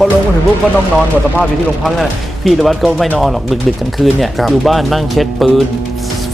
พอลงมาถึงปุ๊บก็ต้องนอนหมดสภาพอยู่ที่โรงพักนั่นแหละพี่นวัดก็ไม่นอนหรอกดึกๆกลางคืนเนี่ยครับ อยู่บ้านนั่งเช็ดปืน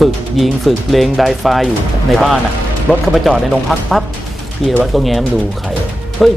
ฝึกยิงฝึกเลงไดไฟอยู่ในบ้านอะรถเข้าไปจอดในโรงพักปั๊บพี่นวัดก็แง้มดูใครเฮ้ย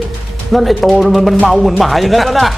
นั่นไอ้โตมันมันเมาเหมือนหมาอย่างนั้นแล้วนะ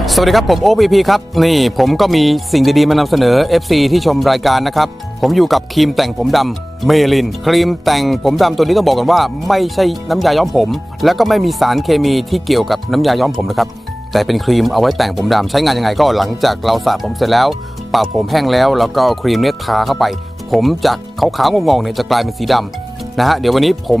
สวัสดีครับ ผมโอ p พีครับ นี่ผมก็มีสิ่งดี ๆ มานำเสนอ FC ที่ชมรายการนะครับ ผมอยู่กับครีมแต่งผมดำ เมลิน ครีมแต่งผมดำตัวนี้ต้องบอกกันว่า ไม่ใช่น้ำยาย้อมผม แล้วก็ไม่มีสารเคมีที่เกี่ยวกับน้ำยาย้อมผมนะครับแต่เป็นครีมเอาไว้แต่งผมดำใช้งานยังไงก็หลังจากเราสระผมเสร็จแล้วเป่าผมแห้งแล้ว แล้วก็ครีมเนี่ยทาเข้าไป ผมจากขาวๆงงๆเนี่ยจะกลายเป็นสีดำนะฮะเดี๋ยววันนี้ผม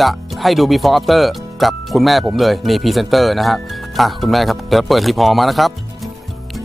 จะให้ดู before after กับคุณแม่ผมเลยนี่พรีเซนเตอร์นะฮะอะคุณแม่ครับเดี๋ยวเปิดทีพอมานะครับ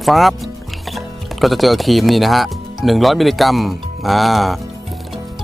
ฟ้าบก็จะเจอครีมนี่นะฮะ100 มิลลิกรัมอ่า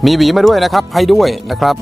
มีหวีมาด้วยนะครับให้ด้วยนะครับ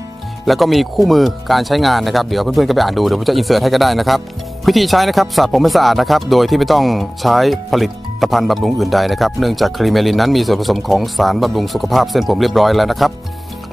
แล้วก็มีคู่มือการใช้งานนะครับเดี๋ยวเพื่อนๆก็ไปอ่านดูเดี๋ยวผมจะอินเสิร์ตให้ก็ได้นะครับ วิธีใช้นะครับสระผมให้สะอาดนะครับโดยที่ไม่ต้องใช้ผลิตภัณฑ์บำรุงอื่นใดนะครับเนื่องจากครีมเมลินนั้นมีส่วนผสมของสารบำรุงสุขภาพเส้นผมเรียบร้อยแล้วนะครับ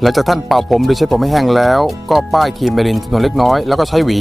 หลังจากท่านเป่าผมหรือใช้ผมให้แห้งแล้ว ก็ป้ายครีมเมลินจำนวนเล็กน้อยแล้วก็ใช้หวี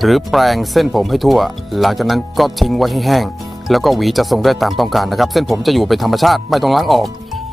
หรือแปรงเส้นผมให้ทั่ว หลังจากนั้นก็ทิ้งไว้ให้แห้งแล้วก็หวีจะทรงได้ตามต้องการนะครับ เส้นผมจะอยู่เป็นธรรมชาติไม่ต้องล้างออก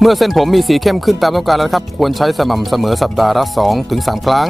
เมื่อเส้นผมมีสีเข้มขึ้นตามต้องการแล้วครับ ควรใช้สม่ำเสมอสัปดาห์ละ2ถึง3ครั้ง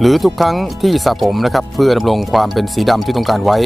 หรือทุกครั้งที่สระผมนะครับเพื่อดำรงความเป็นสีดำที่ต้องการไว้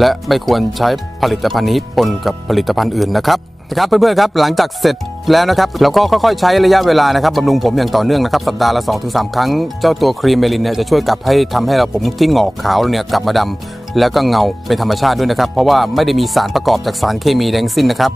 และไม่ควรใช้ผลิตภัณฑ์นี้ปนกับผลิตภัณฑ์อื่นนะครับนะครับเพื่อนๆครับหลังจากเสร็จแล้วนะครับเราก็ค่อยๆใช้ระยะเวลานะครับบำรุงผมอย่างต่อเนื่องนะครับสัปดาห์ละ 2-3 ครั้งเจ้าตัวครีมเมลินเนี่ยจะช่วยกลับให้ทำให้เราผมที่งอกขาวเนี่ยกลับมาดำแล้วก็เงาเป็นธรรมชาติด้วยนะครับ เพราะว่าไม่ได้มีสารประกอบจากสารเคมีแดงสิ้นนะครับ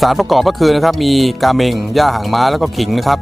สารประกอบก็คือนะครับมีกาเมงหญ้าหางม้าแล้วก็ขิงนะครับ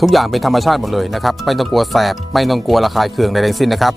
ทุกอย่างเป็นธรรมชาติหมดเลยนะครับไม่ต้องกลัวแสบไม่ต้องกลัวระคายเคืองใดทั้งสิ้นนะครับ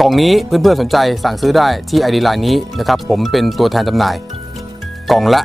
กล่องนี้เพื่อนๆสนใจสั่งซื้อได้ที่ไอดีไลน์นี้นะครับผมเป็นตัวแทนจำหน่าย กล่องละ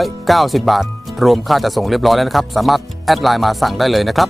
390 บาท รวมค่าจัดส่งเรียบร้อยแล้วนะครับ สามารถแอดไลน์มาสั่งได้เลยนะครับ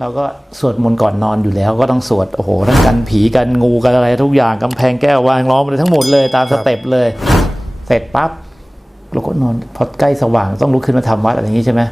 เราก็สวดมนต์ก่อนนอนอยู่แล้วก็ต้องสวดโอ้โหทั้งกันผีกันงูกันอะไรทุกอย่างกำแพงแก้ววางล้อมเลยทั้งหมดเลยตามสเต็ปเลย เสร็จปั๊บเราก็นอนพอใกล้สว่างต้องลุกขึ้นมาทำวัดอะไรอย่างนี้ใช่ไหม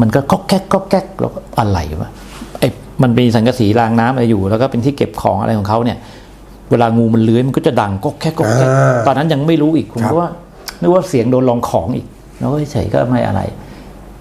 มันก็ก๊อกแก๊กก๊อกแก๊กเราก็อะไรวะไอ้มันเป็นสังกะสีรางน้ำอะไรอยู่ แล้วก็เป็นที่เก็บของอะไรของเขาเนี่ย เวลางูมันเลื้อยมันก็จะดังก๊อกแก๊กก๊อกแก๊กอ่าตอนนั้นยังไม่รู้อีกผมครับก็ว่านึกว่าเสียงโดนลองของอีกแล้วก็เฉยๆก็ไม่อะไร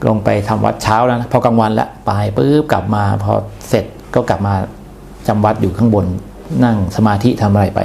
ลงไปทำวัดเช้าแล้วนะพอกลางวันละไปปุ๊บกลับมาพอเสร็จก็กลับมาจำวัดอยู่ข้างบนนั่งสมาธิทำอะไรไป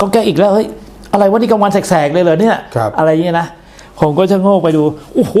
ก็แก้อีกแล้วเฮ้ยอะไรวะนี่กลางวันแสกๆเลยเหรอเนี่ยครับอะไรเงี้ยนะผมก็ชะโงกไปดู โอ้โห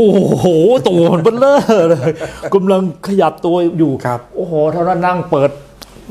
ตัวมันเบลอเลยกำลังขยับตัวอยู่ครับโอ้โหเท่านั้นนั่งเปิด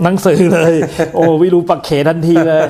หนังสือเลย โอ้วิรูปักเขทันทีเลย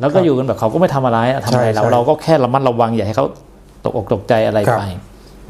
แล้วก็อยู่กันแบบเขาก็ไม่ทำอะไรอะทำอะไรใช่เราใช่เราก็แค่ระมัดระวังอย่าให้เขาตกอกตกใจอะไรครับไป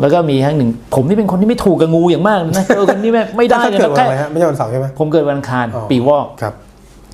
แล้วก็มีครั้งหนึ่ง ผมนี่เป็นคนที่ไม่ถูกกับงูอย่างมากเลยนะเออคนนี้ไม่ไม่ได้เลยเกิดนะวันแค่อะไรฮะไม่ใช่วันเสาร์ใช่ไหมผมเกิดวันอังคารอ๋อปีวอกครับ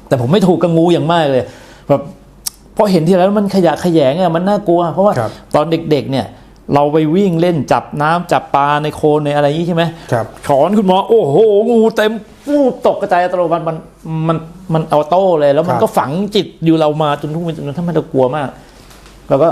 แต่ผมไม่ถูกกับงูอย่างมากเลยแบบพอเห็นทีแล้วมันขยะแขยงอะมันน่ากลัว เพราะว่าครับตอนเด็ก ๆ เนี่ย เราไปวิ่งเล่นจับน้ำจับปลาในโคลนในอะไรอย่างนี้ใช่ไหมครับช้อนขึ้นมาโอ้โหงูเต็มฟูบตกกระจายอัตโนมัติมันมันมันออโต้เลย แล้วมันครับก็ฝังจิตอยู่เรามาจนทุกวันจนถ้ามันเรากลัวมาก แล้วก็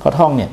พอท่องเนี่ย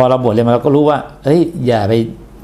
พอเราบวชเลยมาเราก็รู้ว่าเอ้ย อย่าไป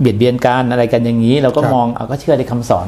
เบียดเบียนกันอะไรกันอย่างนี้ เราก็ครับมองเอาก็เชื่อในคำสอน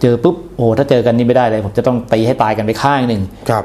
เจอปุ๊บโอ้ถ้าเจอกันนี่ไม่ได้เลย ผมจะต้องตีให้ตายกันไปข้างหนึ่งครับ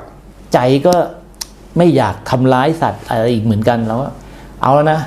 ใจก็ไม่อยากทำร้ายสัตว์อะไรอีกเหมือนกันแล้วก็เอาแล้วนะ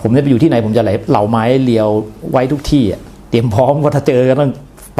ผมจะไปอยู่ที่ไหนผมจะไหลเหล่าไม้เลียวไว้ทุกที่อะเตรียมพร้อมว่าถ้าเจอกันต้อง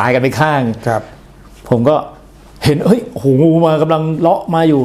ตายกันไปข้างครับ ผมก็เห็นเฮ้ยโหงูมากำลังเลาะมาอยู่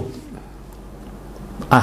อะ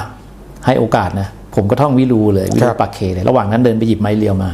ให้โอกาสนะ ผมก็ท่องวิรูเลยวิครูรับปักเคเลยระหว่างนั้นเดินไปหยิบไม้เลียวมา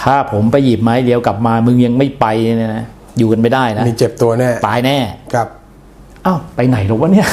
ถ้าผมไปหยิบไม้เลียวกลับมามึงยังไม่ไปเนี่ยนะอยู่กันไม่ได้นะมีเจ็บตัวแน่ตายแน่ครับอ้าวไปไหนหรอวะเนี่ย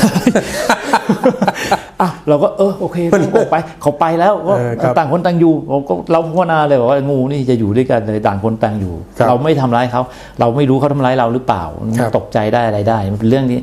อะเราก็เออโอเคเขาไปเขาไปแล้วก็เออครับต่างคนต่างอยู่ผมก็เราภาวนาเลยบอกว่างูนี่จะอยู่ด้วยกันเลยต่างคนต่างอยู่ครับเราไม่ทำร้ายเขาเราไม่รู้เขาทำร้ายเราหรือเปล่าครับตกใจได้อะไรได้มันเป็นเรื่องที่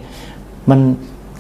มัน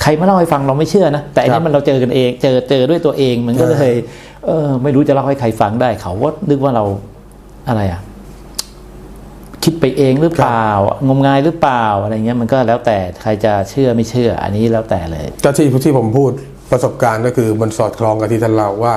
ใครมาเล่าให้ฟังเราไม่เชื่อนะ แต่อันครันี้บมันเราเจอกันเอง เจอเจอด้วยตัวเองมันก็เลยเออ ไม่รู้จะเล่าให้ใครฟังได้เขาว่านึกว่าเราอะไรอะ คิดไปเองหรือเปล่า งมงายหรือเปล่าอะไรเงี้ยมันก็แล้วแต่ใครจะเชื่อไม่เชื่อ อันนี้แล้วแต่เลย ก็ที่ที่ผมพูดประสบการณ์ก็คือมันสอดคล้องกับที่ท่านเล่าว่า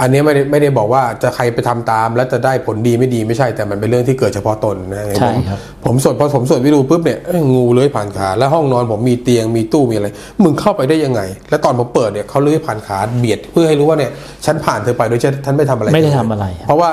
อันนี้ไม่ได้ไม่ได้บอกว่าจะใครไปทำตาม แล้วจะได้ผลดีไม่ดีไม่ใช่แต่มันเป็นเรื่องที่เกิดเฉพาะตนนะใช่ผมครับผมสวดพอผมสวดวิดูปุ๊บเนี่ยเอ้ยงูเลื้อยผ่านขาแล้วห้องนอนผมมีเตียงมีตู้มีอะไรมึงเข้าไปได้ยังไง แล้วตอนผมเปิดเนี่ยเขาเลื้อยผ่านขาเบียดเพื่อให้รู้ว่าเนี่ยฉันผ่านเธอไปโดยฉันไม่ทำอะไรไม่ได้ทำอะไรครับเพราะว่า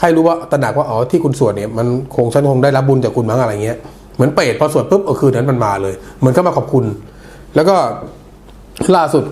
ให้รู้ว่าตระหนักว่าอ๋อที่คุณสวดเนี่ยมันคงฉันคงได้รับบุญจากคุณมั้งอะไรเงี้ยเหมือนเปรตพอสวดปุ๊บเออคืนนั้นมันมาเลยเหมือนก็มาขอบคุณ แล้วก็ล่าสุด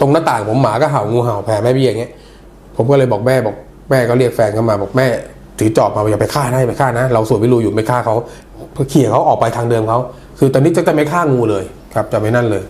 ตรงหน้าต่างผมหมาก็เห่างูเห่าแผ่แม่เบี้ยอย่างเงี้ย ผมก็เลยบอกแม่บอกแม่ก็เรียกแฟนเข้ามาบอกแม่ถือจอบมาอย่าไปฆ่านะอย่าไปฆ่านะ เราสวดวิรูอยู่ไม่ฆ่าเขาเพื่อเขี่ยเขาออกไปทางเดิมเขาคือตอนนี้จะจะไม่ฆ่างูเลยครับจะไม่นั่นเลย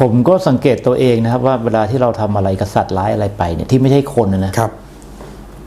ผมก็สังเกตตัวเองนะครับ ว่าเวลาที่เราทำอะไรกับสัตว์ร้ายอะไรไปเนี่ยที่ไม่ใช่คนนะนะครับ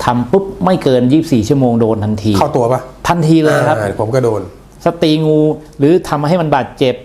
ทำปุ๊บไม่เกิน 24 ชั่วโมงโดนทันที เข้าตัวปะทันทีเลยครับอ่าผมก็โดน สตีงูหรือทำให้มันบาดเจ็บ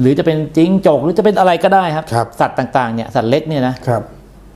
หรือจะเป็นจิ้งจกหรือจะเป็นอะไรก็ได้ครับครับสัตว์ต่างๆเนี่ยสัตว์เล็กเนี่ยนะครับ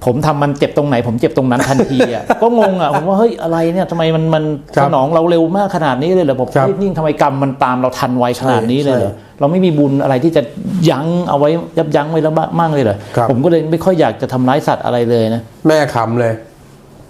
ผมทำมันเจ็บตรงไหน ผมเจ็บตรงนั้นทันทีอะก็งงอะผมว่าเฮ้ยอะไรเนี่ยทำไมมันมันครัสบนองเราเร็วมากขนาดนี้เลยเหรอผมครับเฮ้ยนี่ทำไมกรรมมันตามเราทันไวขนาดนี้เลยเหรอใช่เราไม่มีบุญอะไรที่จะยั้งเอาไว้ยับยั้งไว้แล้วบ้างเลยเหรอครับผมก็เลยไม่ค่อยอยากจะทำร้ายสัตว์อะไรเลยนะแม่ขำเลย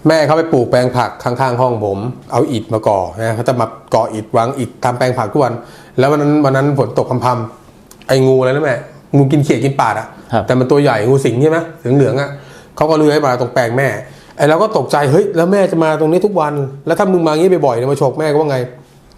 แม่เขาไปปลูกแปลงผักข้างๆห้องผม เอาอิฐมาก่อนะเขาจะมาก่ออิฐวางอิฐทำแปลงผักทุกวัน แล้ววันนั้นวันนั้นฝนตกพำๆไอ้งูอะไรนะแม่งูกินเขียดกินปาดอะครับแต่มันตัวใหญ่งูสิงใช่ไหมเหลืองๆอะ เขาก็เลื้อยมาตรงแปลงแม่ไอ้เราก็ตกใจเฮ้ยแล้วแม่จะมาตรงนี้ทุกวัน แล้วถ้ามึงมางี้บ่อยๆเนี่ยมาฉกแม่ก็ว่าไง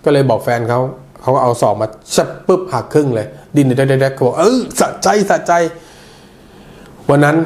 ก็เลยบอกแฟนเขาเขาก็เอาสอบมาชับปุ๊บหักครึ่งเลย ดินเด็กๆเขาบอกเออสะใจสะใจ วันนั้น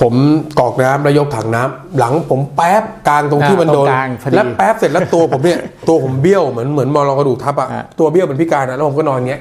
ผมกรอกน้ำแล้วยกถังน้ำหลังผมแป๊บกลางตรงที่อ่ามันโดนตรงกลางพอดีแล้วแป๊บเสร็จแล้วตัวผมเนี่ยตัวผมเบี้ยวเหมือนเหมือนมอลกระดูกทับอะฮะตัวเบี้ยวเป็นพิการอะแล้วผมก็นอนอย่างเงี้ย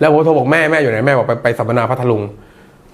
แล้วผมโทรบอกแม่แม่อยู่ไหนแม่บอกไปไปสัมมนาพัทลุง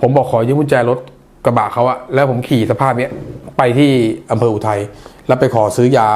ผมบอกขอยืมกุญแจรถ กระบะเขาอะแล้วผมขี่สภาพเนี้ยไปที่อำเภออุทัยแล้วไปขอซื้อยา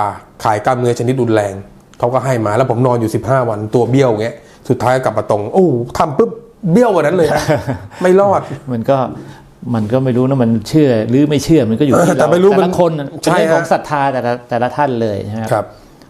ขายกล้ามเนื้อชนิดรุนแรงเขาก็ให้มาแล้วผมนอนอยู่ 15 วันตัวเบี้ยวอย่างเงี้ยสุดท้ายกลับมาตรงโอ้ทำปุ๊บเบี้ยวกว่านั้นเลยไม่รอดมันก็มันก็ไม่รู้นะมันเชื่อหรือไม่เชื่อมันก็อยู่ที่แต่เราไม่รู้แต่มัละนคนน่ะเป็นใช่เรื่องของฮะศรัทธาแต่ละแต่ละท่านเลยนะคครัรับ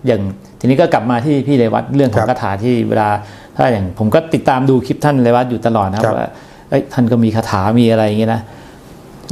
อย่างทีนี้ก็กลับมาที่พี่เรวัตเรื่องขอคงรับคาถาที่เวลา ถ้าอย่างผมก็ติดตามดูคลิปท่านเรวัตอยู่ตลอดนะครับครับว่าเอ้ยท่านก็มีคาถามีอะไรอย่างเงี้ยนะ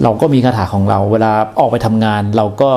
เราก็มีคาถาของเรา เวลาออกไปทำงาน เราก็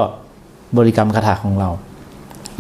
บริกรรมคาถาของเรา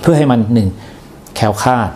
เพื่อให้มันหนึ่งแคล้วคลาด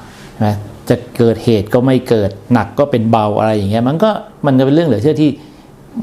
นะจะเกิดเหตุก็ไม่เกิดหนักก็เป็นเบาอะไรอย่างเงี้ยมันก็มันก็เป็นเรื่องเหลือเชื่อที่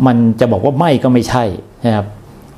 มันจะบอกว่าไม่ก็ไม่ใช่นะครับ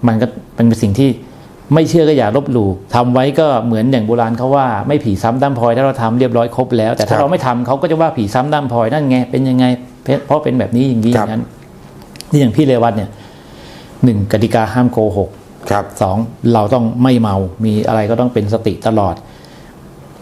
มันก็เป็นสิ่งที่ไม่เชื่อก็อย่าลบหลู่ทำไว้ก็เหมือนอย่างโบราณเขาว่าไม่ผีซ้ำด้ามพลอยถ้าเราทำเรียบร้อยครบแล้ว แต่ถ้าครับเราไม่ทำเขาก็จะว่าผีซ้ำด้ามพลอยนั่นไงเป็นยังไงเพราะเพราะเป็นแบบนี้อย่างนี้อครับย่างนั้นนี่อย่างพี่เรวัตเนี่ย หนึ่งกติกาห้ามโกหกครับสองเราต้องไม่เมา มีอะไรก็ต้องเป็นสติตลอด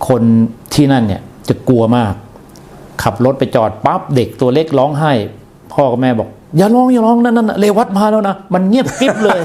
คนที่นั่นเนี่ยจะกลัวมาก ขับรถไปจอดปั๊บเด็กตัวเล็กร้องไห้ พ่อกับแม่บอก อย่าร้องอย่าร้องนั่นนั่นน่ะเลวัดมาแล้วนะ มันเงียบกริบเลย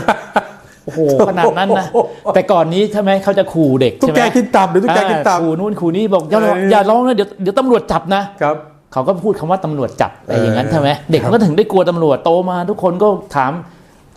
โอ้โหขนาดนั้นนะแต่ก่อนนี้ใช่ไหมเขาจะขู่เด็กตุ๊กใช่ไหมแกกินตับหรือตุ๊กแกกินตับอ่าขู่นู่นขู่นี่บอกอย่าร้องเออออย่าร้องนะเดี๋ยวเดี๋ยวตำรวจจับนะครับเขาก็พูดคำว่าตำรวจจับอะไรอย่างนั้นเออใช่ไหมเด็กครับมันก็ถึงได้กลัวตำรวจโตมา ทุกคนก็ถาม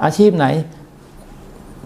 อาชีพไหน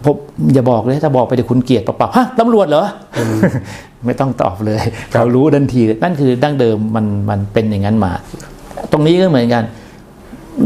ผมอย่าบอกเลยถ้าบอกไปเดี๋ยวคุณเกลียดเปล่าๆฮะตำรวจเหรออไม่ต้องตอบเลยเขารู้ทันทีนั่นคือดั้งเดิมมันมันเป็นอย่างนั้นมา ตรงนี้ก็เหมือนกัน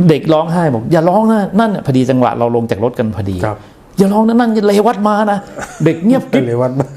เด็กร้องไห้บอก อย่าร้องนะนั่นน่ะพอดีจังหวะเราลงจากรถกันพอดีครับอย่าร้องนะนั่นเลวัดมานะเด็กเงียบกริบเลยวัดมา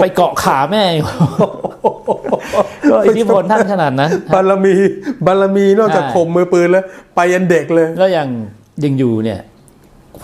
ไปเกาะขาแม่อยู่ก็อิทธิพลท่านขนาดนั้นบารมีบารมีนอกจากใช่ข่มมือปืนแล้ว ไปยันเด็กเลย ก็อย่างยังอยู่เนี่ย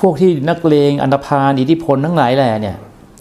พวกที่นักเลงอันธพาลอิทธิพลทั้งหลายแหล่เนี่ย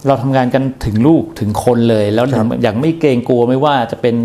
เราทำงานกันถึงลูกถึงคนเลย แล้วครับอย่างไม่เกรงกลัวไม่ว่าจะเป็น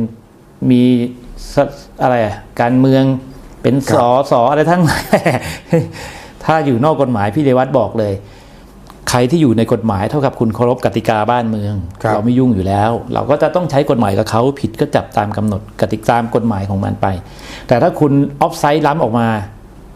มีสอะไรอะการเมืองเป็นสอสออะไรทั้งหลายแหล่ถ้าอยู่นอกกฎหมายพี่เรวัตบอกเลย ใครที่อยู่ในกฎหมายเท่ากับคุณเคารพกติกาบ้านเมืองครับเราไม่ยุ่งอยู่แล้ว เราก็จะต้องใช้กฎหมายกับเขาผิดก็จับตามกำหนดกติกาตามกฎหมายของมันไป แต่ถ้าคุณออฟไซด์ล้ำออกมา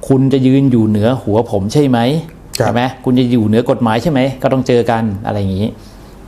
คุณจะยืนอยู่เหนือหัวผมใช่ไหมครับ ใช่ไหมคุณจะอยู่เหนือกฎหมายใช่ไหมก็ต้องเจอกันอะไรอย่างนี้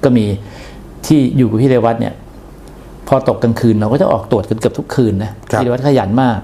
ก็มีที่อยู่กับพี่เรวัตเนี่ย พอตกกลางคืนเราก็จะออกตรวจกันเกือบทุกคืนนะครับพี่เรวัตขยันมาก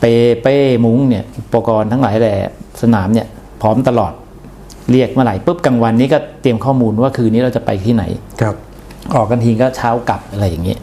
เปเป้มุ้งเนี่ยอุปกรณ์ทั้งหลายแหล่สนามเนี่ย พร้อมตลอดเรียกเมื่อไหร่ปุ๊บกลางวันนี้ก็เตรียมข้อมูลว่าคืนนี้เราจะไปที่ไหนครับ ออกกันทีก็เช้ากลับอะไรอย่างนี้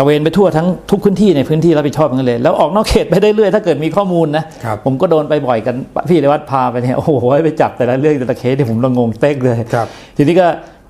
ตระเวนไปทั่วทั้งทุกพื้นที่ในพื้นที่รับผิดชอบกันเลย แล้วออกนอกเขตไปได้เรื่อยถ้าเกิดมีข้อมูลนะครับผมก็โดนไปบ่อยกันพี่เลวัดพาไปเนี่ยโอ้โหไปจับแต่ละเรื่องแต่ละเคสที่ผมระงงเต๊กเลยครับทีนี้ก็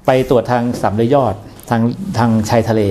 ไปตรวจทางสามระยอดทางทางชายทะเล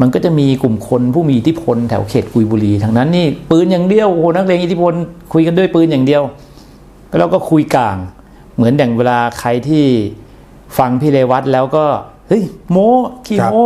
มันก็จะมีกลุ่มคนผู้มีอิทธิพลแถวเขตกุยบุรีทางนั้นนี่ปืนอย่างเดียวโอ้โหนักเลงอิทธิพลคุยกันด้วยปืนอย่างเดียวแล้วก็คุยกลาง เหมือนอย่างเวลาใครที่ฟังพี่เลวัตแล้วก็เฮ้ยโมขี้โม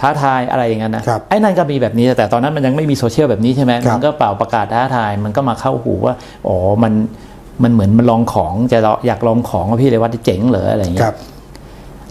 ท้าทายอะไรอย่างนั้นนะครับไอ้นั่นก็มีแบบนี้แต่ตอนนั้นมันยังไม่มีโซเชียลแบบนี้ใช่ไหมครับมันก็เป่าประกาศท้าทายมันก็มาเข้าหูว่าอ๋อมันมันเหมือนมันลองของจะอยากลองของว่าพี่เลวัตเจ๋งเหรออะไรอย่างคเงี้รัยบ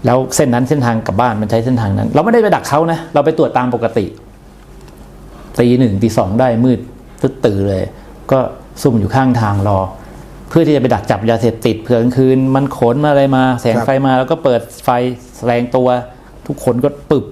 แล้วเส้นนั้นเส้นทางกลับบ้านมันใช้เส้นทางนั้น เราไม่ได้ไปดักเขานะเราไปตรวจตามปกติตีหนึ่งตีสองได้มืดตึ๊ดตื่นเลย ก็ซุ่มอยู่ข้างทางรอ เพื่อที่จะไปดักจับยาเสพติดเผื่อกลางคืน มันขนมาอะไรมา แสงครับไฟมาแล้วก็เปิดไฟแสดงตัว ทุกคนก็ปึบ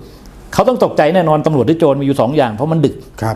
เขาต้องตกใจแน่นอนตำรวจที่โจรมีอยู่สองอย่างเพราะมันดึกครับ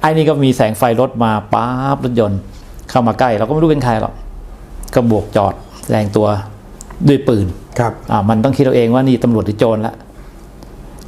ไอ้นี่ก็มีแสงไฟรถมาป๊าบรถยนต์เข้ามาใกล้ เราก็ไม่รู้เป็นใครหรอกก็บวกจอดแสดงตัวด้วยปืนครับอ่ามันต้องคิดเอาเองว่านี่ตำรวจหรือโจรละ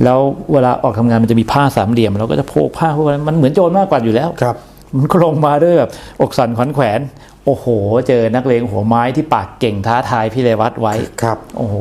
แล้วเวลาออกทำงานมันจะมีผ้าสามเหลี่ยมเราก็จะโพกผ้าพวกนั้นมันเหมือนโจรมากกว่าอยู่แล้วครับ มันก็ลงมาด้วยแบบอกสั่นขวัญแขวน โอ้โห เจอนักเลงหัวไม้ที่ปากเก่งท้าทายพี่เลวัตไว้ครับ โอ้โห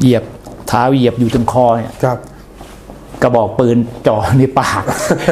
เหยียบ เท้าเหยียบอยู่จนคอเนี่ยครับ กระบอกปืนจ่อในปาก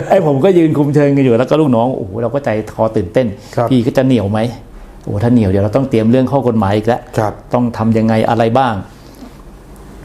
ไอ้ผมก็ยืนคุมเชิงกันอยู่แล้วก็ลูกน้องโอ้โหเราก็ใจคอตื่นเต้นครับพี่ก็จะเหนียวไหมโอ้ถ้าเหนียวเดี๋ยวเราต้องเตรียมเรื่องข้อกฎหมายอีกแล้วครับต้องทำยังไงอะไรบ้าง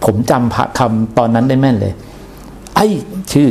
ผมจำพระคำตอนนั้นได้แม่นเลย ไอ้ชื่อ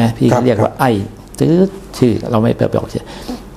นะพี่ครับเรียกว่า ไอ้ตื้อชื่อ เราไม่ไปบอกชื่อ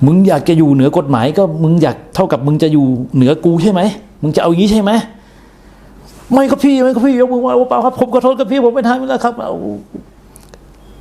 มึงอยากจะอยู่เหนือกฎหมายก็มึงอยากเท่ากับมึงจะอยู่เหนือกูใช่ไหมมึงจะเอาอย่างนี้ใช่ไหม ไม่ครับพี่ไม่ครับพี่ยกมือไหว้ว่าเปล่าครับผมขอโทษครับพี่ผมไม่ทำแล้วครับเอา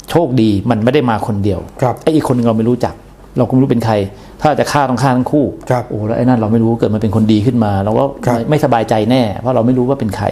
โชคดีมันไม่ได้มาคนเดียวครับไอ้อีกคนหนึงเราไม่รู้จัก เราก็ไม่รู้เป็นใคร ถ้าจะฆ่าต้องฆ่าทั้งคู่ครับโอ้แล้วไอ้นั่นเราไม่รู้เกิดมันเป็นคนดีขึ้นมา เราก็ครับไม่ไม่สบายใจแน่ เพราะเราไม่รู้ว่าเป็นใคร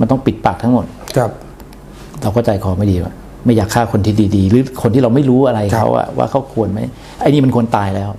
มันต้องปิดปากทั้งหมดครับ เราก็ใจคอไม่ดีว่าไม่อยากฆ่าคนที่ดีๆ หรือคนที่เราไม่รู้อะไรครับเขาอะว่าเขาควรไหมไอ้นี่มันควรตายแล้ว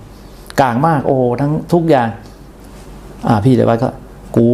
กลางมากโอ้ทั้งทุกอย่าง อ่าพี่เลยว่าก็ กู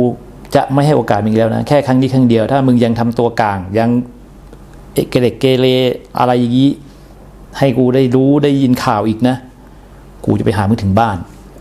จะไม่ให้โอกาสมึงอีกแล้วนะ แค่ครั้งนี้ครั้งเดียว ถ้ามึงยังทำตัวกลาง ยังเอกเรกเกเรอะไรอย่างนี้ให้กูได้รู้ได้ยินข่าวอีกนะ กูจะไปหามึงถึงบ้าน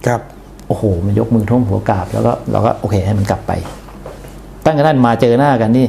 ครับ โอ้โห มันยกมือท่วมหัวกราบ แล้วก็เราก็โอเคให้มันกลับไป ตั้งแต่นั้นมาเจอหน้ากันนี่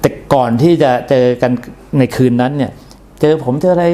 แต่ก่อนที่จะเจอกันในคืนนั้นเนี่ย เจอผมเจออะไร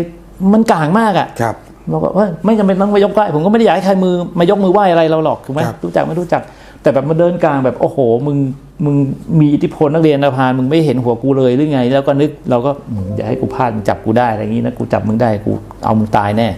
มันกลางมากอะ่ะ ครับเราก็ว่าไม่จำเป็นต้องมายกไหว้ผมก็ไม่ได้อยากให้ใครมือมายกมือไหว้อะไรเราหรอกถูกไหมครับรู้จักไม่รู้จัก แต่แบบมาเดินกลางแบบโอ้โห มึงมึงมีอิทธิพลนักเรียนอาพานมึงไม่เห็นหัวกูเลยหรือไง แล้วก็นึกเราก็อืมอย่าให้กูพลาดมึงจับกูได้อะไรอย่างนี้นะกูจับมึงได้กูเอามึงตายแน่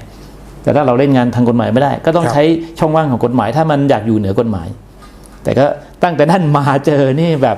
แต่ถ้าเราเล่นงานทางกฎหมายไม่ได้ ก็ต้องครับใช้ช่องว่างของกฎหมาย ถ้ามันอยากอยู่เหนือกฎหมาย แต่ก็ตั้งแต่นั้นมาเจอนี่แบบ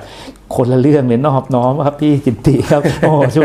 คนละเรื่องเลยนอบน้อมครับพี่จิตติครับโอ้ชุด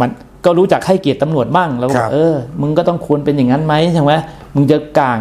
มันก็รู้จักให้เกียรติตำรวจบ้างแล้วก็ครับเออ มึงก็ต้องควรเป็นอย่างนั้นไหมใช่ไหมมึงจะกลาง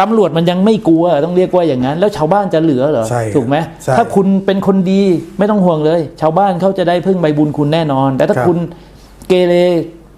ตำรวจมันยังไม่กลัวต้องเรียกว่าอย่างนั้น แล้วชาวบ้านจะเหลือเหรอใช่ถูกไหมใช่ถ้าคุณเป็นคนดีไม่ต้องห่วงเลย ชาวบ้านเขาจะได้พึ่งใบบุญคุณแน่นอน แต่ถ้าครับคุณเกเร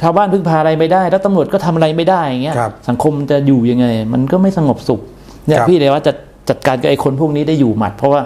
ชาวบ้านพึ่งพาอะไรไม่ได้ แล้วตำรวจก็ทำอะไรไม่ได้อย่างเงี้ยครับสังคมจะอยู่ยังไง มันก็ไม่สงบสุขเนี่ยครับพี่เลยว่าจะจัดการกับไอ้คนพวกนี้ได้อยู่หมัด เพราะว่า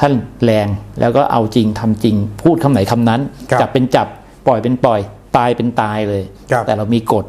ท่านแรงแล้วก็เอาจริงทำจริง พูดคำไหนคำนั้นครับจับเป็นจับปล่อยเป็นปล่อย ตายเป็นตายเลยครับแต่เรามีกฎ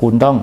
คุณต้อง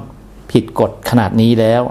ผิดกฎขนาดนี้แล้ว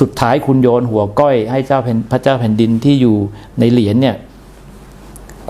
สุดท้ายคุณโยนหัวก้อยให้เจ้าแผ่นพระเจ้าแผ่นดินที่อยู่ในเหรียญเนี่ย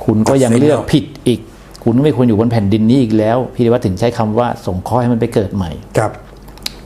คุณก็ยังเลือกผิดอีก คุณไม่ควรอยู่บนแผ่นดินนี้อีกแล้ว พี่เลยว่าถึงใช้คำว่าส่งข้อให้มันไปเกิดใหม่ครับ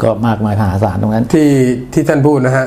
ก็มากมายมหาศาลตรงนั้น ที่ที่ท่านพูดนะฮะ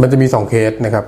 มันจะมีสองเคสนะครับ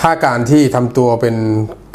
ถ้าการที่ทำตัวเป็น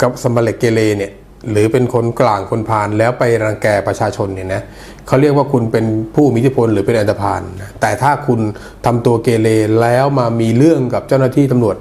กับสมบัติเกเรเนี่ย หรือเป็นคนกลางคนพาลแล้วไปรังแกประชาชนเนี่ยนะเขาเรียกว่าคุณเป็นผู้มีอิทธิพลหรือเป็นอันธพาลนะแต่ถ้าคุณทำตัวเกเรแล้วมามีเรื่องกับเจ้าหน้าที่ตำรวจ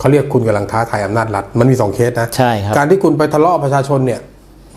เขาเรียกคุณกำลังท้าทายอำนาจรัฐมันมีสองเคสนะใช่ครับการที่คุณไปทะเลาะประชาชนเนี่ย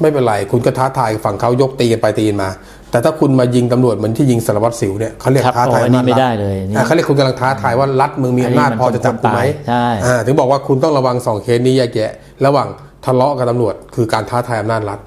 ไม่เป็นไรคุณก็ท้าทายฝั่งเขายกตีกันไปตีกันมา แต่ถ้าคุณมายิงตำรวจเหมือนที่ยิงสารวัตรสิวเนี่ยเขาเรียกครับท้าทายโอ้อันนี้อำนาจไม่รัฐได้เลยนี่อะเขาเรียกคุณกำลังท้าทายว่ารัฐมึงมีอำนาจอันนี้มันพอจะจับกูไหมใช่อ่าถึงบอกว่าคุณต้องระวังสองเคสนี้แยกแยะ ระหว่าง ทะเลาะกับตำรวจ คือการท้าทายอำนาจรัฐ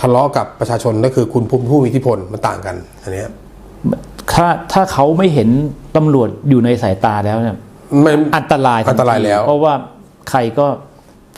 ทะเลาะกับประชาชนก็คือคุณผู้ผู้มีอิทธิพลมันต่างกันอันเนี้ยถ้าถ้าเขาไม่เห็นตำรวจอยู่ในสายตาแล้วเนี่ยไม่อันตรายทันทีอันตรายแล้ว เพราะว่าใครก็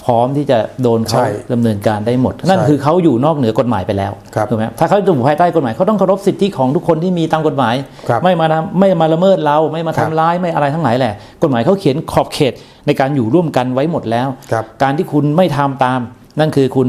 พพร้อมที่จะโดนเขาใช่ดำเนินการได้หมด นั่นใช่คือเขาอยู่นอกเหนือกฎหมายไปแล้วครับถูกไหมถ้าเขาอยู่ภายใต้กฎหมายเขาต้องเคารพสิทธิของทุกคนที่มีตามกฎหมายครับไม่มาทำไม่มาละเมิดเราไม่มาครัทำบร้ายไม่อะไรทั้งหลายแหละ กฎหมายเขาเขียนขอบเขตในการอยู่ร่วมกันไว้หมดแล้วครับการที่คุณไม่ทำตาม นั่นคือคุณ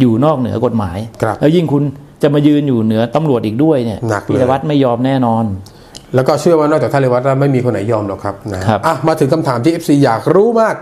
อยู่นอกเหนือกฎหมายครับแล้วยิ่งคุณจะมายืนอยู่เหนือตำรวจอีกด้วยเนี่ยหนักเลยพิรวัตรไม่ยอมแน่นอนแล้วก็เชื่อว่านอกจากท่านเรวัตแล้วไม่มีคนไหนยอมหรอกครับนะครับอะมาถึงคำถามที่ FC อยากรู้มาก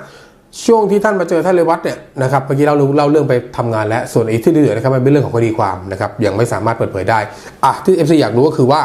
ช่วงที่ท่านมาเจอท่านเรวัตเนี่ยนะครับเมื่อกี้เราเล่าเรื่องไปทำงานแล้วส่วนไอ้ที่เหลือนะครับมันเป็นเรื่องของคดีความนะครับยังไม่สามารถเปิดเผยได้อะที่ FC อยากรู้ก็คือว่า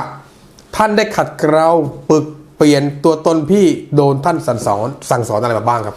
ท่านได้ขัดเกลาปึกเปลี่ยนตัวตนพี่โดนท่านสั่งสอนสั่งสอนอะไรมาบ้างครับ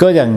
ก็อย่าง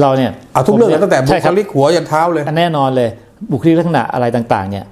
เราเนี่ยเอาทุกเรื่องเลยตั้งแต่บุใช่คครับลิกหัวยันเท้าเลยแน่นอนเลย บุคลิกลักษณะอะไรต่างๆ เนี่ย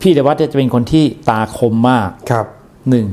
พี่เดวัตจะเป็นคนที่ตาคมมากครับหนึ่ง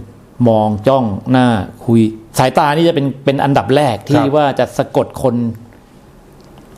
มองจ้องหน้าคุย สายตานี่จะเป็นเป็นอันดับแรกที่ครับว่าจะสะกดคน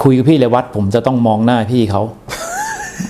คุยกับพี่เรวัตผมจะต้องมองหน้าพี่เขา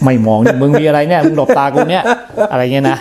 ไม่มองเนี่ยมึงมีอะไรเนี่ยมึงหลบตากูเนี่ยอะไรเงี้ยนะ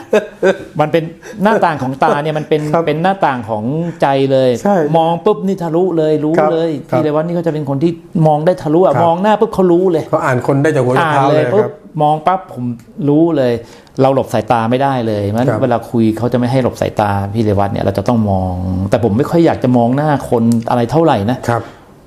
มันเป็นหน้าต่างของตาเนี่ยมันเป็นครับเป็นหน้าต่างของใจเลยใช่มองปุ๊บนี่ทะลุเลยรู้ครับเลยครับพี่เรวัตนี่เขาจะเป็นคนที่มองได้ทะลุอะครับมองหน้าปุ๊บเขารู้เลยเขาอ่านคนได้จากหัวยันอ่านเท้าเลเลยยปุ๊คบรับมองปั๊บผมรู้เลย เราหลบสายตาไม่ได้เลยมันครับเวลาคุยเขาจะไม่ให้หลบสายตาพี่เรวัตเนี่ยเราจะต้องมอง แต่ผมไม่ค่อยอยากจะมองหน้าคนอะไรเท่าไหร่นะครับ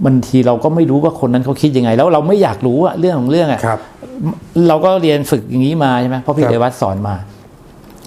บางทีเราก็ไม่รู้ว่าคนนั้นเขาคิดยังไง แล้วเราไม่อยากรู้อะเรื่องของเรื่องอะครับเราก็เรียนฝึกอย่างนี้มาใช่ไหมเพราะพี่ครับเรวัตสอนมา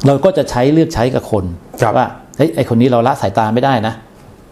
เราก็จะใช้เลือกใช้กับคนครับว่าเฮ้ยไอคนนี้เราละสายตาไม่ได้นะ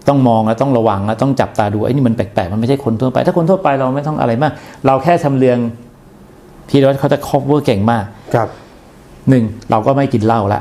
ต้องมองแล้วต้องระวังแล้วต้องจับตาดูไอ้นี่มันแปลกๆมันไม่ใช่คนทั่วไป ถ้าคนทั่วไปเราไม่ต้องอะไรมาก เราแค่ชำเลืองพี่เรวัตเขาจะครอบเวอร์เก่งมากครับหนึ่งเราก็ไม่กินเหล้าละ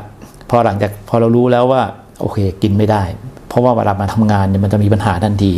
พอหลังจากพอเรารู้แล้วว่า โอเค กินไม่ได้ เพราะว่าเวลามาทำงานเนี่ยมันจะมีปัญหาทันที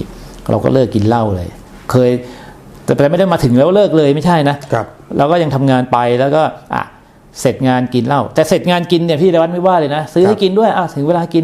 เราก็เลิกกินเหล้าเลย เคย แต่แต่ไม่ได้มาถึงแล้วเลิกเลยไม่ใช่นะครับ เราก็ยังทำงานไปแล้วก็อะเสร็จงานกินเหล้าแต่เสร็จงานกินเนี่ยพี่เรวัตไม่ว่าเลยนะ ซื้อครัให้บกินด้วยอะถึงเวลากิน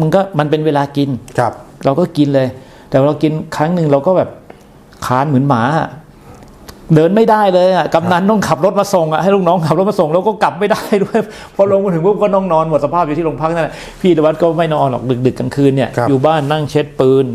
มันก็มันเป็นเวลากินครับ เราก็กินเลย แต่เรากินครั้งหนึ่งเราก็แบบคานเหมือนหมาอะเดินไม่ได้เลยอะกำนันต้องขับรถมาส่งอะให้ลูกน้องขับรถมาส่งแล้วก็กลับไม่ได้ด้วยพอลงมาถึงปุ๊บก็ต้องนอนหมดสภาพอยู่ที่โรงพักนั่นแหละพี่นวัดก็ไม่นอนหรอกดึกๆกลางคืนเนี่ยครับอยู่บ้านนั่งเช็ดปืน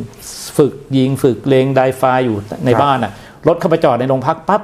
ฝึกยิงฝึกเลงไดไฟอยู่ในครับบ้านอะรถเข้าไปจอดในโรงพักปั๊บ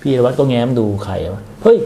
พี่นวัดก็แง้มดูใครวะเฮ้ย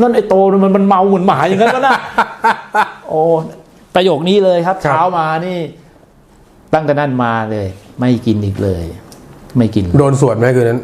นั่นไอ้โตมันมันเมาเหมือนหมาอย่างนั้นก็น่ะโอ้ประโยคนี้เลยครับครับเช้ามานี่ ตั้งแต่นั้นมาเลย ไม่กินอีกเลย ไม่กิน โดนสวดไหมคืนนั้น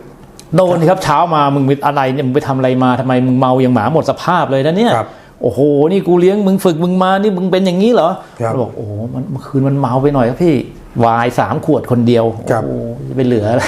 โดนสิครับเช้ามามึงเป็นอะไรเนี่ยมึงไปทำอะไรมาทำไมมึงเมาอย่างหมาหมดสภาพเลยนะเนี่ยครับโอ้โห นี่กูเลี้ยงมึงฝึกมึงมา นี่มึงเป็นอย่างนี้เหรอครับเราบอกโอ้โหมันเมื่อคืนมันเมาไปหน่อยครับพี่ วายสามขวดคนเดียวครับโอ้โหจะไปเหลืออะไร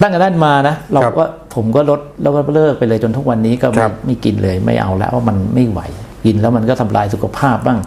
ตั้งแต่นั้นมานะ เราครับก็ผมก็ลดแล้วก็เลิกไปเลยจนทุกวันนี้ก็คไม่รับไม่กินเลยไม่เอาแล้วว่ามันไม่ไหว กินแล้วมันก็ทำลายสุขภาพบ้าง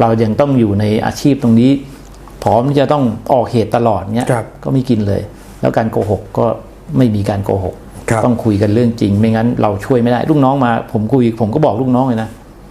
เรายังต้องอยู่ในอาชีพตรงนี้ พร้อมที่จะต้องออกเหตุตลอดเนี้ยครับก็ไม่กินเลย แล้วการโกหกก็ไม่มีการโกหกครับต้องคุยกันเรื่องจริง ไม่งั้นเราช่วยไม่ได้ ลูกน้องมา ผมคุยผมก็บอกลูกน้องเลยนะ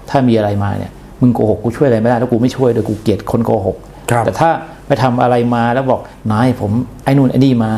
ถ้ามีอะไรมาเนี่ย มึงโกหกกูช่วยอะไรไม่ได้แล้วกูไม่ช่วยโดยกูเกลียดคนโกหกครับแต่ถ้าไปทำอะไรมาแล้วบอกนายผมไอ้นู่นไอ้นี่มา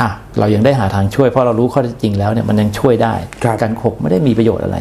อะเรายังได้หาทางช่วยเพราะเรารู้ข้อเท็จจริงแล้วเนี่ยมันยังช่วยได้ครับการโกหกไม่ได้มีประโยชน์อะไร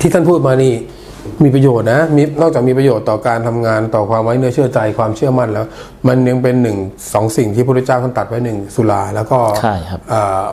ที่ท่านพูดมานี่มีประโยชน์นะมีนอกจากมีประโยชน์ต่อการทำงานต่อความไว้เนื้อเชื่อใจความเชื่อมั่นแล้ว มันยังเป็นหนึ่งสองสิ่งที่พระพุทธเจ้าท่านตัดไว้หนึ่งสุราแล้วก็ใช่ครับเอ่อ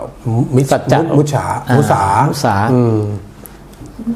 มิสัจจะมุฉาอ่ามุสามุสาอืมน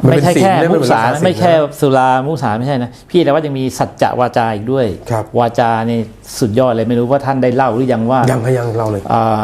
ไม่เป็นใช่ศีลแค่นะมุนเป็นสารักษนะไม่ศีลแค่นะสุรามุสาไม่ใช่นะพี่แต่ว่ายังมีสัจจะวาจาอีกด้วยครับวาจานี่สุดยอดเลยไม่รู้ว่าท่านได้เล่าหรือยังว่ายังให้ยังเล่าเลยอ่า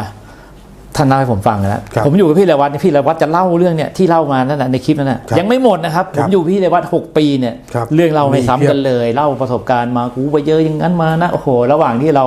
ท่านเล่าให้ผมฟังแล้วครับผมอยู่กับพี่เรวัตพี่เรวัตจะเล่าเรื่องเนี่ยที่เล่ามานั่นนะในคลิปนั้นนะครับยังไม่หมดนะครับคผรับมอยู่พี่เรวัตหกปีเนี่ยครับเรื่องเราไม่ซ้ำมีเพียบกันเลย เล่าประสบการณ์มากูไปเจออย่างนั้นมานะโอ้โห ระหว่างที่เรา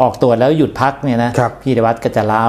ออกตรวจแล้วหยุดพักเนี่ยนะครับพี่เรวัตก็จะเล่า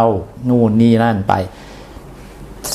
นู่นนี่นั่นไป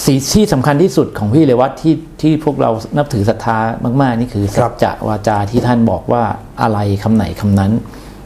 สิ่งที่สำคัญที่สุดของพี่เรวัตที่ที่พวกเรานับถือศรัทธามาก ๆ นี่คือครัสับจจะวาจาที่ท่านบอกว่าอะไรคำไหนคำนั้น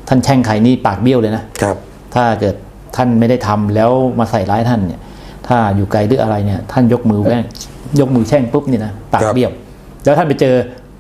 ท่านแช่งใครนี่ปากเบี้ยวเลยนะครับ ถ้าเกิดท่านไม่ได้ทำแล้วมาใส่ร้ายท่านเนี่ย ถ้าอยู่ไกลหรืออะไรเนี่ย ท่านยกมือแว่งยกมือแช่งปุ๊บเนี่ยนะปากครับเบี้ยว แล้วท่านไปเจอ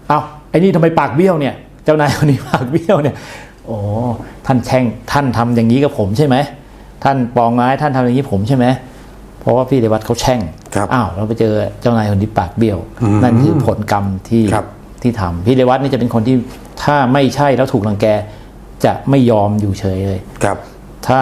เอ้าไอ้นี่ทำไมปากเบี้ยวเนี่ย เจ้านายคนนี้ปากเบี้ยวเนี่ยโอ้ท่านแช่งท่านทำอย่างนี้กับผมใช่ไหมท่านปองร้ายท่านทำอย่างนี้ผมใช่ไหมเพ ราะว่าพี่เดวัตเขาแช่งครับอ้าวเราไปเจอเจ้านายคนนี้ปากเบี้ยวอืมนั่นคือผลกรรมที่ครับที่ทำพี่เดวัตนี่จะเป็นคนที่ถ้าไม่ใช่แล้วถูกรังแกจะไม่ยอมอยู่เฉยเลยครับ ถ้า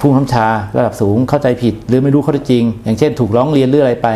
ผู้บังคับบัญชาระดับสูงเข้าใจผิดหรือไม่รู้ข้อเท็จจริง อย่างเช่นถูกร้องเรียนเรื่องอะไรไป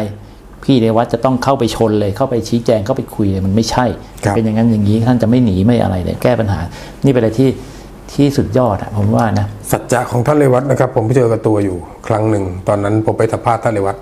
พี่ในวัดจะต้องเข้าไปชนเลยเข้าไปชี้แจงเข้าไปคุยเลยมันไม่ใช่ครับเป็นอย่างนั้นอย่างนี้ท่านจะไม่หนีไม่อะไรเลยแก้ปัญหา นี่เป็นอะไรที่ ที่สุดยอดอะผมว่านะสัจจะของท่านเรวัตนะครับ ผมไปเจอกับตัวอยู่ครั้งหนึ่ง ตอนนั้นผมไปสัมภาษณ์ท่านเรวัต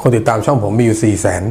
คนติดตามช่องผมมีอยู่สี่แสน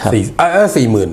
ครับสี่เออสี่หมื่น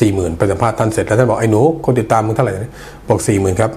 สี่หมื่นไปสัมภาษณ์ท่านเสร็จแล้วท่านบอกไอ้หนูคนติดตามมึงเท่าไหร่นะบอกสี่หมื่นครับ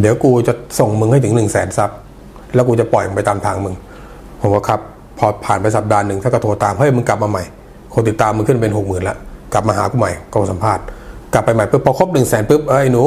เดี๋ยวกูจะส่งมึงให้ถึงหนึ่งแสนซับแล้วกูจะปล่อยมึงไปตามทางมึง ผมว่าครับ พอผ่านไปสัปดาห์หนึ่งท่านก็โทรตามเฮ้ยมึงกลับมาใหม่ คนติดตามมึงขึ้นเป็นหกหมื่นละกลับมาหากูใหม่ก็สัมภาษณ์กลับไปใหม่ปุ๊บพอครบหนึ่งแสนปุ๊บเอ้ยไอ้หนู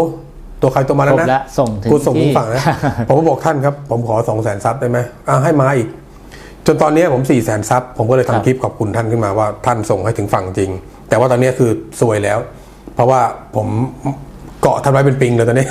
ตัวใครตัวมาแล้วครนะบแล้วส่งถึงกูส่งถึงที่ฝั่งนะ ผมก็บอกท่านครับ ผมขอสองแสนซับได้ไหมอ่าให้มาอีก จนตอนนี้ผมสี่แสนซับผมก็เลยครับทำคลิปขอบคุณท่านขึ้นมาว่าท่านส่งให้ถึงฝั่งจริง แต่ว่าตอนนี้คือซวยแล้ว เพราะว่าผมเกาะทำไว้เป็นปิงเลยตอนนี้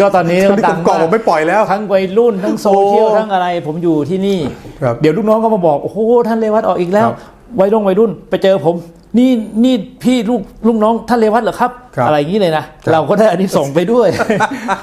ก็ตอนนี้ตอนนี้ผมเกาะผมไม่ปล่อยแล้ว ทั้งวัยรุ่นทั้งโซเชียลโอ้ทั้งอะไร ผมอยู่ที่นี่ครับเดี๋ยวลูกน้องก็มาบอก โอ้โหท่านเรวัตออกอีกแล้วครับวัยรุ่นวัยรุ่น ไปเจอผม นี่นี่พี่ลูกลูกน้องท่านเรวัตเหรอครับ ครับอะไรอย่างนี้เลยนะครับเราก็ได้อันนี้ส่งส์ไปด้วย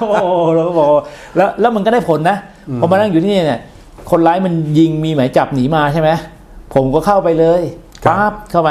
โอ้เราก็บอกแล้วแล้วมันก็ได้ผลนะพอมานั่งอยู่ที่นี่เนี่ย คนร้ายมันยิงมีหมายจับหนีมาใช่ไหมผมก็เข้าไปเลยปั๊บเข้าไป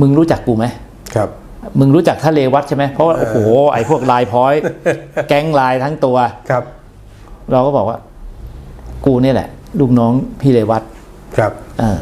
มึงรู้จักกูไหม ครับ มึงรู้จักท่านเรวัตใช่ไหมเพราะว่าโอ้โหไอ้พวกลายพอยต์แก๊งลายทั้งตัว ครับ เราก็บอกว่า กูเนี่ยแหละ ลูกน้องพี่เรวัตครับ เออ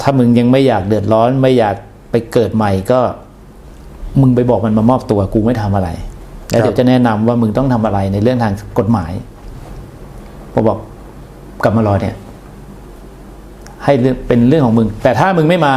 ถ้ามึงยังไม่อยากเดือดร้อน ไม่อยากไปเกิดใหม่ก็ มึงไปบอกมันมามอบตัวกูไม่ทำอะไรแล้วเดี๋ยวจะแนะนำว่ามึงต้องทำอะไรในเรื่องทางกฎหมายผมบอกกลับมารอเนี่ย ให้เรื่องเป็นเรื่องของมึง แต่ถ้ามึงไม่มา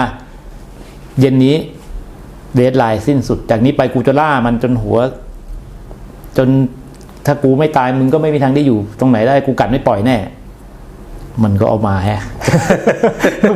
เย็นนี้เดทไลน์สิ้นสุด จากนี้ไปกูจะล่ามันจนหัว จนถ้ากูไม่ตายมึงก็ไม่มีทางได้อยู่ ตรงไหนได้กูกัดไม่ปล่อยแน่ มันก็เอามาแฮะ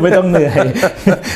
ไม่ต้องเหนื่อย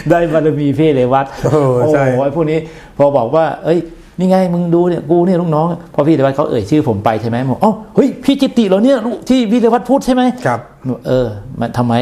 ได้บารมีพี่เลยวัดโอ้ใช่โอ้ยพวกนี้ พอบอกว่า เอ้ยนี่ไงมึงดูเนี่ยกูเนี่ยลูกน้องพอพี่เลวัตเขาเอ่ยชื่อผมไปใช่ไหมบอกอ๋อเฮ้ยพี่จิตติเหรอเนี่ยลูกที่พี่เลวัตพูดใช่ไหมครับบอกเออมันทำไม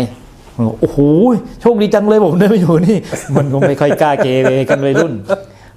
มันบอกโอ้โหโชคดีจังเลยผมได้มาอยู่นี่ มันคงไม่ค่อยกล้าเกเรกันเลยรุ่น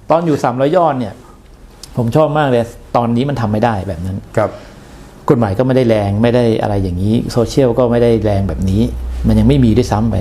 ตอนอยู่สามร้อยยอดเนี่ย ผมชอบมากเลย ตอนนี้มันทำไม่ได้แบบนั้นครับ กฎหมายก็ไม่ได้แรงไม่ได้อะไรอย่างนี้โซเชียลก็ไม่ได้แรงแบบนี้ มันยังไม่มีด้วยซ้ำไป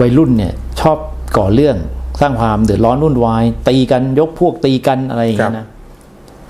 วัยรุ่นเนี่ยชอบก่อเรื่องสร้างความเดือดร้อนวุ่นวาย ตีกันยกพวกตีกันอะไรอย่างเงี้ยครันะบ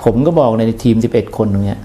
ผมก็บอกในทีม 11 คนตรงเนี้ย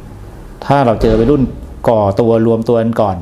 ถ้าเราเจอวัยรุ่นก่อตัวรวมตัวกันก่อน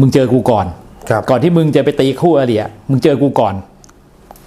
มึงเจอกูก่อนครับก่อนที่มึงจะไปตีคู่อริอะมึงเจอกูก่อน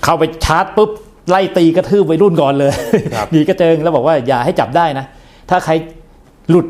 เข้าไปชาร์จปุ๊บไล่ตีกระทืบวัยรุ่นก่อนเลยครับหนีกระเจิงแล้วบอกว่าอย่าให้จับได้นะ ถ้าใครหลุด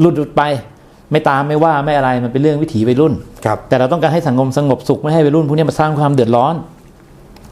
หลุดหลุดไป ไม่ตามไม่ว่าไม่อะไรมันเป็นเรื่องวิถีวัยรุ่นครับแต่เราต้องการให้สังคมสงบสุขไม่ให้วัยรุ่นพวกนี้มาสร้างความเดือดร้อน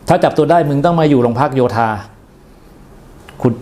ถ้าจับตัวได้มึงต้องมาอยู่โรงพักโยธาขุด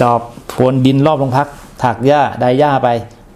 จอบพรวนดินรอบโรงพักถากหญ้าไดหญ้าไป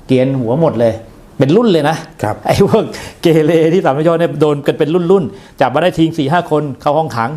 เกลียนหัวหมดเลย เป็นรุ่นเลยนะครับไอ้พวกเกเรที่สามยอดเนี่ยโดนกันเป็นรุ่นรุ่นๆจับมาได้ทิ้งสี่ห้าคนเข้าห้องขัง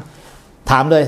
ถามเลย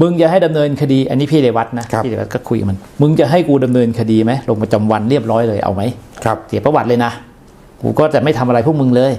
มึงจะให้ดำเนินคดี อันนี้พี่เรวัตนะครับพี่เรวัตก็คุยกับมัน มึงจะให้กูดำเนินคดีไหมลงประจำวันเรียบร้อยเลยเอาไหมครับเสียประวัติเลยนะกูก็จะไม่ทำอะไรพวกมึงเลย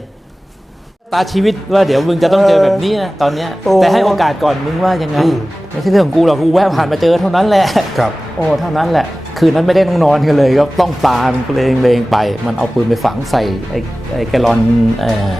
ตาชีวิตว่าเดี๋ยวมึงจะต้องเจอแบบนี้นะตอนเนี้ยโอ้แต่ให้โอกาสก่อนมึงว่ายังไงอืมไม่ใช่เรื่องของกูหรอกกูแวะผ่านมาเจอเท่านั้นแหละครับโอ้เท่านั้นแหละ คืนนั้นไม่ได้ต้องนอนกันเลยก็ต้องตามเลงเลงไป มันเอาปืนไปฝังใส่ไอ้ไอ้แกลลอนเอ่อ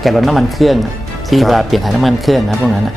แกลลอนน้ำมันเครื่องอะที่ครับว่าเปลี่ยนถ่ายน้ำมันเครื่องนะพวกนั้นอะ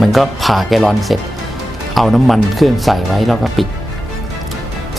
มันก็ผ่าแกลลอนเสร็จ เอาน้ำมันเครื่องใส่ไว้แล้วก็ปิด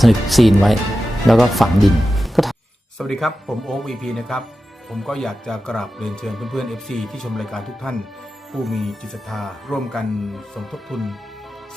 สนิทซีนไว้ แล้วก็ฝังดินก็ทสวัสดีครับ ผมโอ๊ควีพีนะครับ ผมก็อยากจะกราบเรียนเชิญเพื่อนๆ FC ที่ชมรายการทุกท่าน ผู้มีจิตศรัทธาร่วมกันสมทบทุน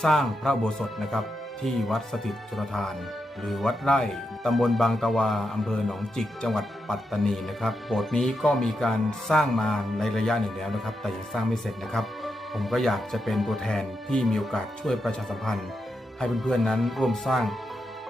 สร้างพระโบสถนะครับ ที่วัดสถิตชนทาน หรือวัดไร่ตำบลบางตะวาอำเภอหนองจิก จังหวัดปัตตานีนะครับโบสถ์นี้ก็มีการสร้างมาในระยะหนึ่งแล้วนะครับ แต่ยังสร้างไม่เสร็จนะครับ ผมก็อยากจะเป็นตัวแทนที่มีโอกาสช่วยประชาสัมพันธ์ ให้เพื่อนๆนั้นร่วมสร้าง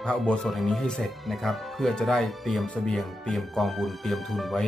พระอุโบสถแห่งนี้ให้เสร็จนะครับ เพื่อจะได้เตรียมเสบียง เตรียมกองบุญเตรียมทุนไว้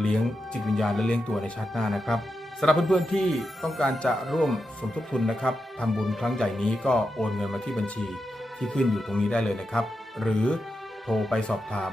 เลี้ยงจิตวิญญาณและเลี้ยงตัวในชาติหน้านะครับสำหรับเพื่อนๆที่ต้องการจะร่วมสมทบทุนนะครับทำบุญครั้งใหญ่นี้ก็โอนเงินมาที่บัญชีที่ขึ้นอยู่ตรงนี้ได้เลยนะครับ หรือโทรไปสอบถาม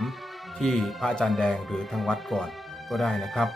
ที่พระอาจารย์แดงหรือทางวัดก่อนก็ได้นะครับ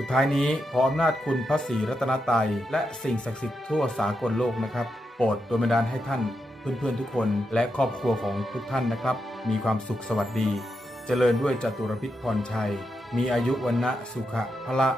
สุดท้ายนี้ขออำนาจคุณพระศรีรัตนตรัยและสิ่งศักดิ์สิทธิ์ทั่วสากลโลกนะครับ โปรดโดยบันดาลให้ท่านเพื่อนๆทุกคนและครอบครัวของทุกท่านนะครับ มีความสุขสวัสดีเเจริญด้วยจตุรพิษพรชัย มีอายุวันนะสุขะพละ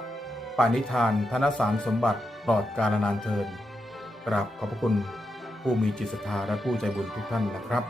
ปานิธาน ธนสารสมบัติปลอดกาลนานเทินกราบขอบพระคุณผู้มีจิตศรัทธาและผู้ใจบุญทุกท่านนะครับ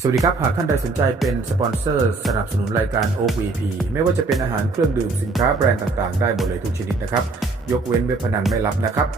สวัสดีครับ หากท่านใดสนใจเป็นสปอนเซอร์ สนับสนุนรายการ OVP ไม่ว่าจะเป็นอาหารเครื่องดื่มสินค้าแบรนด์ต่างๆ ได้หมดเลยทุกชนิดนะครับ ยกเว้นเว็บพนันไม่รับนะครับ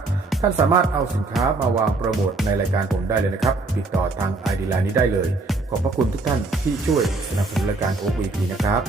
ท่านสามารถเอาสินค้ามาวางโปรโมทในรายการผมได้เลยนะครับ ติดต่อทาง ID ไลน์นี้ได้เลย ขอบพระคุณทุกท่านที่ช่วยสนับสนุนรายการ OVP นะครับ